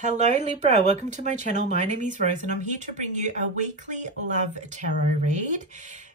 Hello Libra, welcome to my channel. My name is Rose and I'm here to bring you a weekly love tarot read.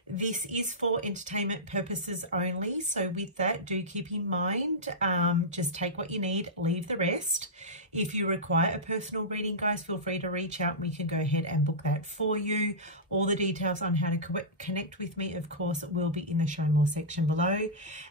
This is for entertainment purposes only, so with that, do keep in mind, um, just take what you need, leave the rest. If you require a personal reading, guys, feel free to reach out we can go ahead and book that for you. All the details on how to co connect with me, of course, will be in the show more section below.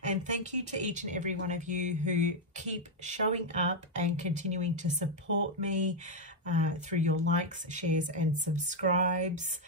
And thank you to each and every one of you who keep showing up and continuing to support me uh, through your likes, shares, and subscribes.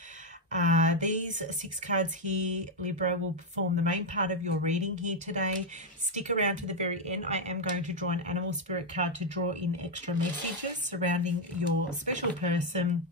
Uh, these six cards here, Libra, will form the main part of your reading here today. Stick around to the very end. I am going to draw an animal spirit card to draw in extra messages surrounding your special person.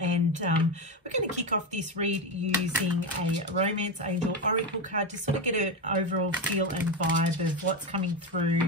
And um, we're going to kick off this read using a Romance Angel Oracle card to sort of get an overall feel and vibe of what's coming through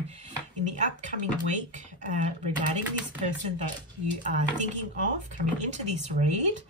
in the upcoming week uh, regarding this person that you are thinking of coming into this read.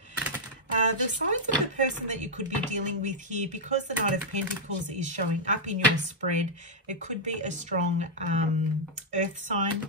Uh, the signs of the person that you could be dealing with here, because the Knight of Pentacles is showing up in your spread, it could be a strong um, earth sign,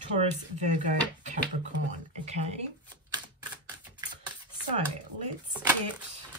Taurus, Virgo, Capricorn, okay? So let's get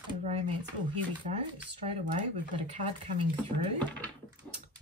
a romance. Oh, here we go. Straight away, we've got a card coming through.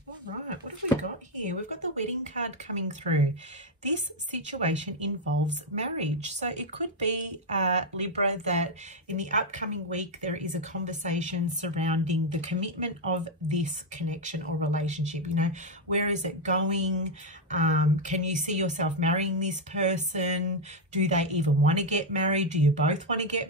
All right, what have we got here? We've got the wedding card coming through. This situation involves marriage. So it could be, uh, Libra, that in the upcoming week there is a conversation surrounding the commitment of this connection or relationship. You know, where is it going? Um, can you see yourself marrying this person? Do they even want to get married? Do you both want to get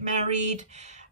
married?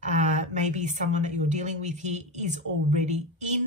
Uh, maybe someone that you're dealing with here is already in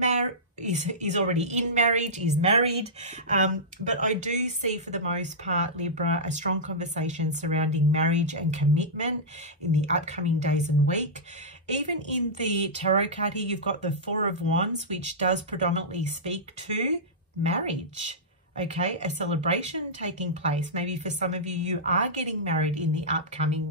mar is is already in marriage, is married. Um, but I do see for the most part, Libra, a strong conversation surrounding marriage and commitment in the upcoming days and week. Even in the tarot card here, you've got the Four of Wands, which does predominantly speak to marriage okay a celebration taking place maybe for some of you you are getting married in the upcoming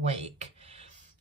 week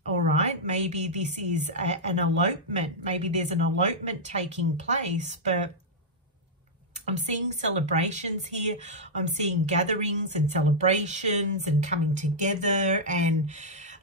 all right maybe this is a, an elopement maybe there's an elopement taking place but I'm seeing celebrations here. I'm seeing gatherings and celebrations and coming together and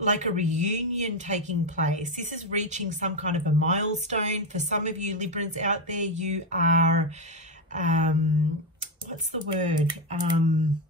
like a reunion taking place. This is reaching some kind of a milestone. For some of you Librans out there, you are, um, what's the word? Um,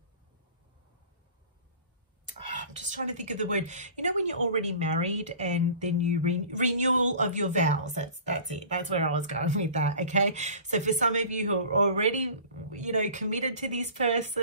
just trying to think of the word. You know when you're already married and then you re renewal of your vows. That's that's it. That's where I was going with that. Okay. So for some of you who are already you know committed to this person,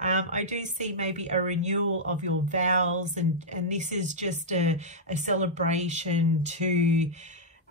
um, I do see maybe a renewal of your vows, and and this is just a a celebration to.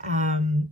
Um,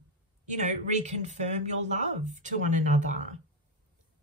you know, reconfirm your love to one another.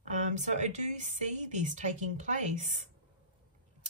Um, so I do see this taking place.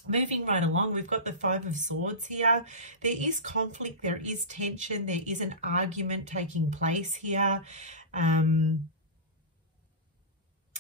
Moving right along, we've got the Five of Swords here. There is conflict, there is tension, there is an argument taking place here. Um,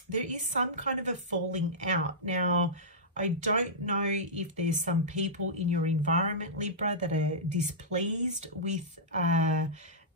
there is some kind of a falling out. Now, I don't know if there's some people in your environment, Libra, that are displeased with uh,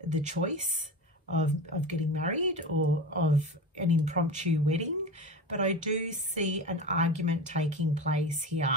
the choice of, of getting married or of an impromptu wedding but I do see an argument taking place here.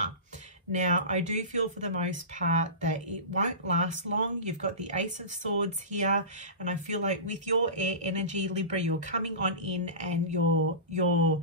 Now, I do feel for the most part that it won't last long. You've got the Ace of Swords here, and I feel like with your air energy, Libra, you're coming on in and you're, you're,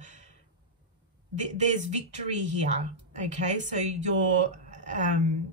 th there's victory here, okay? So you're, um,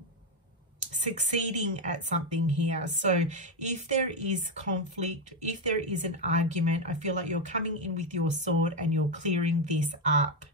succeeding at something here. So if there is conflict, if there is an argument, I feel like you're coming in with your sword and you're clearing this up,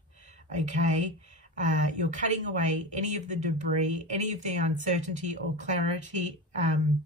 okay? Uh, you're cutting away any of the debris, any of the uncertainty or clarity, um,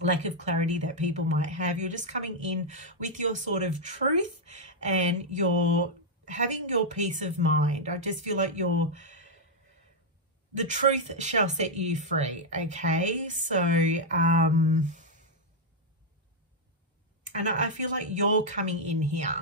lack of clarity that people might have. You're just coming in with your sort of truth and you're having your peace of mind. I just feel like you're the truth shall set you free. Okay, so um, and I feel like you're coming in here.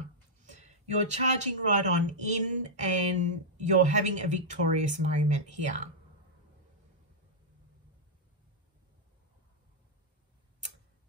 You're charging right on in and you're having a victorious moment here.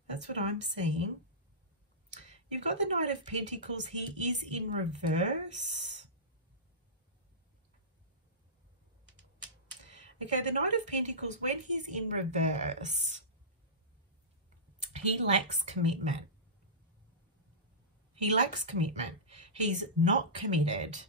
That's what I'm seeing. You've got the Knight of Pentacles. He is in reverse. Okay, the Knight of Pentacles, when he's in reverse, he lacks commitment. He lacks commitment. He's not committed.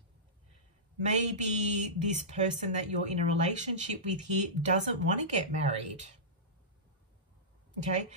Maybe this person that you're in a relationship with here doesn't want to get married. Okay,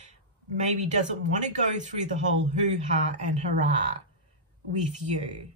maybe doesn't want to go through the whole hoo-ha and hurrah with you.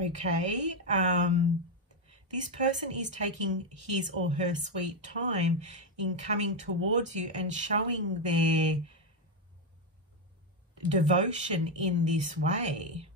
Okay, um, this person is taking his or her sweet time in coming towards you and showing their devotion in this way.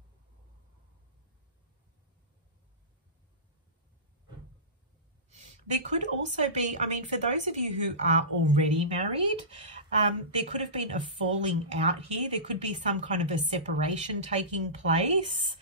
There could also be, I mean, for those of you who are already married, um, there could have been a falling out here. There could be some kind of a separation taking place.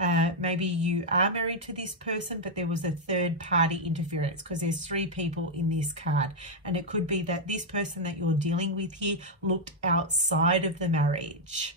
Uh, maybe you are married to this person, but there was a third party interference because there's three people in this card. And it could be that this person that you're dealing with here looked outside of the marriage.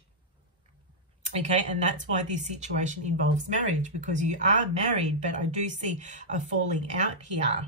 Okay, and that's why this situation involves marriage because you are married, but I do see a falling out here.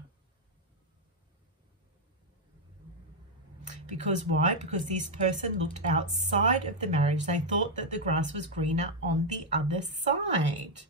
Because why? Because this person looked outside of the marriage. They thought that the grass was greener on the other side.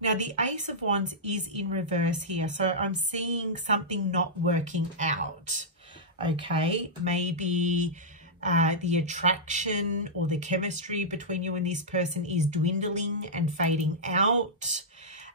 Now, the Ace of Wands is in reverse here. So I'm seeing something not working out. Okay, maybe uh, the attraction or the chemistry between you and this person is dwindling and fading out.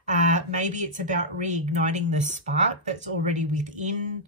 Uh, maybe it's about reigniting the spark that's already within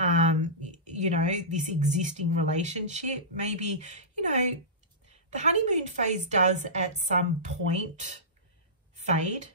um, you know, this existing relationship. Maybe, you know, the honeymoon phase does at some point fade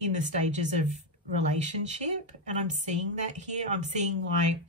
in the stages of relationship. And I'm seeing that here. I'm seeing like,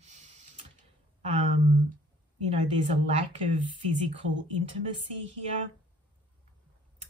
um, you know, there's a lack of physical intimacy here.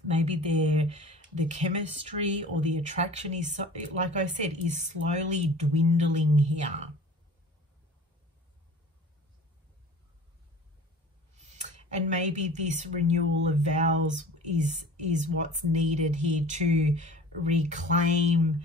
Maybe there the chemistry or the attraction is, like I said, is slowly dwindling here. And maybe this renewal of vows is is what's needed here to reclaim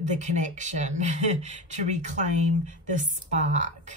the connection to reclaim the spark.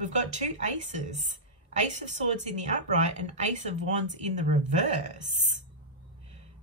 We've got two aces. Ace of swords in the upright and ace of wands in the reverse.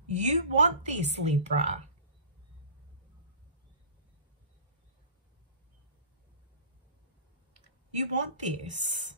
You want this libra. You want this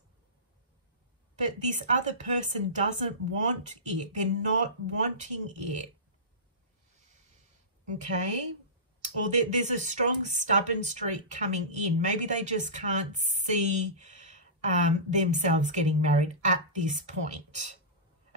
but this other person doesn't want it. They're not wanting it. Okay? Or there, there's a strong stubborn streak coming in. Maybe they just can't see um, themselves getting married at this point.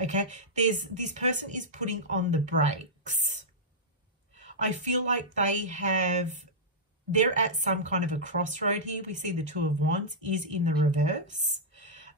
Okay? There's This person is putting on the brakes. I feel like they have they're at some kind of a crossroad here. We see the Two of Wands is in the reverse.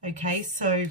Okay, so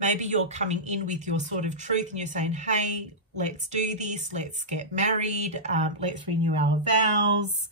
maybe you're coming in with your sort of truth and you're saying, hey, let's do this, let's get married, um, let's renew our vows,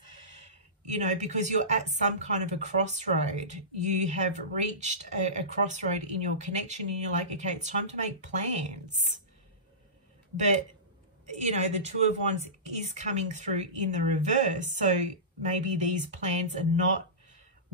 you know, because you're at some kind of a crossroad. You have reached a, a crossroad in your connection and you're like, okay, it's time to make plans. But, you know, the Two of Wands is coming through in the reverse. So maybe these plans are not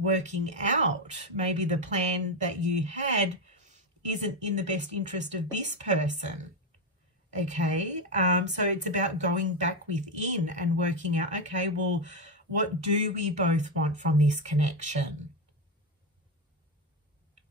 working out. Maybe the plan that you had isn't in the best interest of this person. Okay, um, so it's about going back within and working out, okay, well, what do we both want from this connection?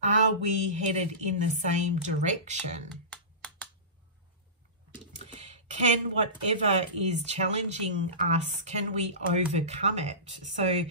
Are we headed in the same direction? Can whatever is challenging us, can we overcome it? So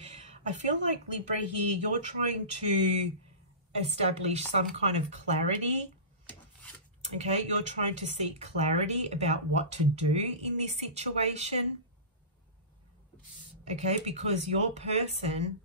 I feel like Libra here, you're trying to establish some kind of clarity. Okay, you're trying to seek clarity about what to do in this situation. Okay, because your person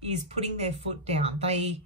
is putting their foot down. They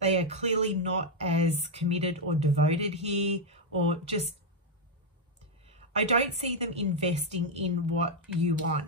they are clearly not as committed or devoted here or just I don't see them investing in what you want.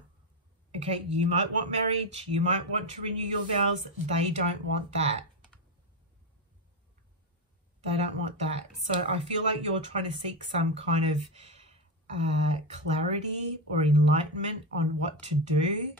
Okay, you might want marriage, you might want to renew your vows. They don't want that. They don't want that. So I feel like you're trying to seek some kind of uh, clarity or enlightenment on what to do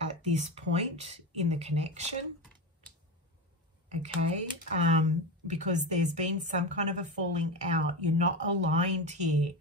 at this point in the connection. Okay, um, because there's been some kind of a falling out. You're not aligned here.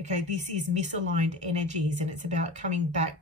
Okay, this is misaligned energies and it's about coming back.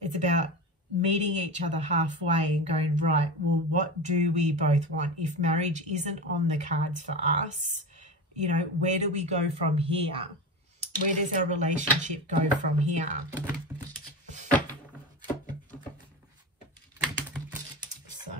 It's about meeting each other halfway and going, right, well, what do we both want? If marriage isn't on the cards for us, you know, where do we go from here? Where does our relationship go from here? So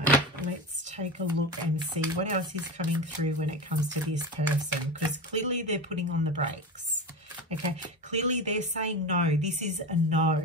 let's take a look and see what else is coming through when it comes to this person because clearly they're putting on the brakes. Okay, clearly they're saying no. This is a no.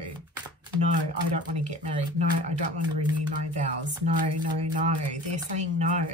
No, I don't want to get married. No, I don't want to renew my vows. No, no, no. They're saying no.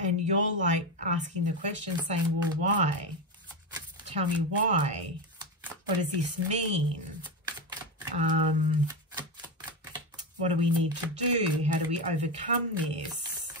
And you're like asking the question saying, well, why? Tell me why. What does this mean? Um, what do we need to do? How do we overcome this?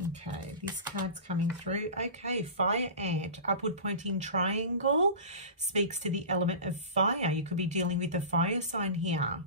Okay, this card's coming through. Okay, fire ant, upward pointing triangle speaks to the element of fire. You could be dealing with a fire sign here.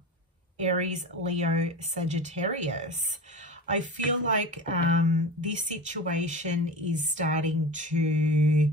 Aries, Leo, Sagittarius. I feel like um, this situation is starting to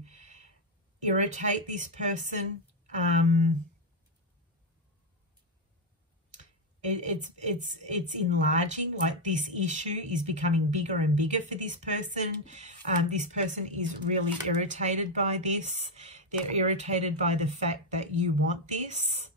irritate this person. Um, it, it's it's it's enlarging. Like this issue is becoming bigger and bigger for this person. Um, this person is really irritated by this. They're irritated by the fact that you want this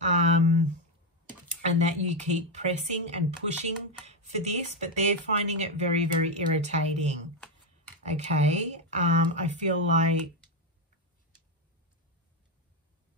um, and that you keep pressing and pushing for this but they're finding it very very irritating. Okay? Um, I feel like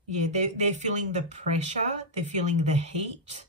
yeah they're, they're feeling the pressure. They're feeling the heat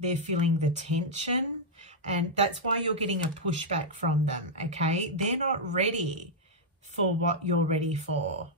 they're feeling the tension and that's why you're getting a pushback from them, okay? They're not ready for what you're ready for.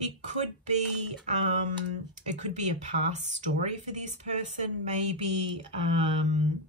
It could be um, it could be a past story for this person. Maybe um,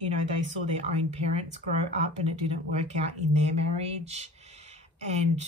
you know they saw their own parents grow up and it didn't work out in their marriage, and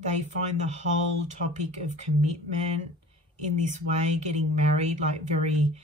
they find the whole topic of commitment in this way, getting married, like very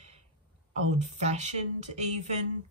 old fashioned, even.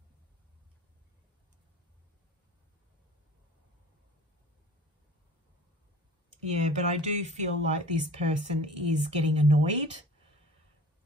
Yeah, but I do feel like this person is getting annoyed,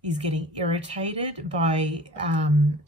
is getting irritated by um,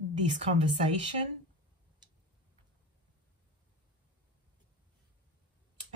this conversation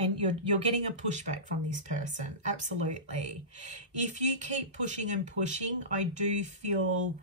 and you're you're getting a pushback from this person absolutely if you keep pushing and pushing i do feel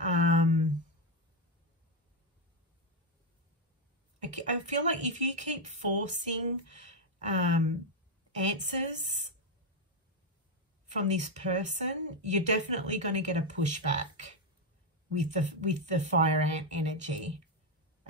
um I feel like if you keep forcing um, answers from this person, you're definitely going to get a pushback with the with the fire ant energy.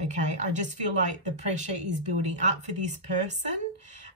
Okay, I just feel like the pressure is building up for this person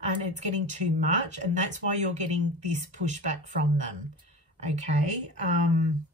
and it's getting too much and that's why you're getting this pushback from them okay? Um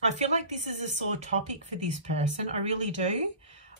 I feel like this is a sore topic for this person I really do.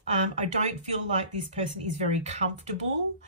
Um, I don't feel like this person is very comfortable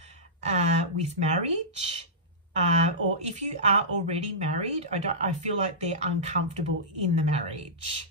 uh, with marriage uh, or if you are already married I, don't, I feel like they're uncomfortable in the marriage.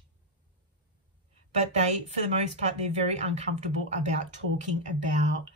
But they for the most part they're very uncomfortable about talking about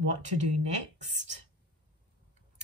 what to do next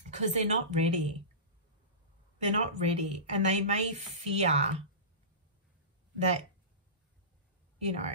because they're not ready. They're not ready and they may fear that, you know,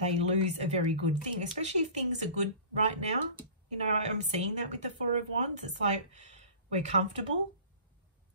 they lose a very good thing, especially if things are good right now. You know, I'm seeing that with the Four of Wands. It's like we're comfortable,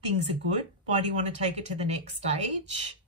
things are good. Why do you want to take it to the next stage?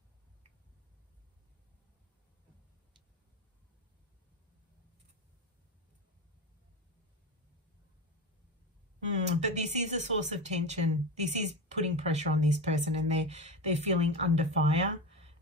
But this is a source of tension. This is putting pressure on this person and they're, they're feeling under fire.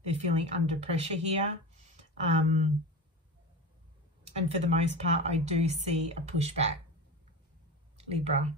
They're feeling under pressure here. Um, and for the most part, I do see a pushback, Libra.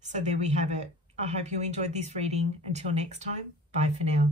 So there we have it. I hope you enjoyed this reading. Until next time, bye for now.